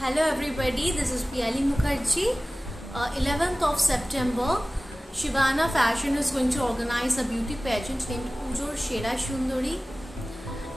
Hello everybody, this is Piyali Mukherjee. Uh, 11th of September, Shivayana Fashion is going to organize a beauty pageant named Pujor Sera Sundori,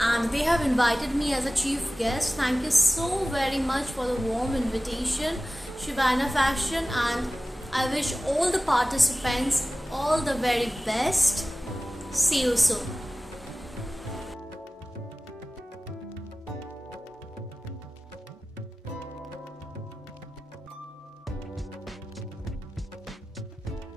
and they have invited me as a chief guest. Thank you so very much for the warm invitation, Shivayana Fashion, and I wish all the participants all the very best. See you soon.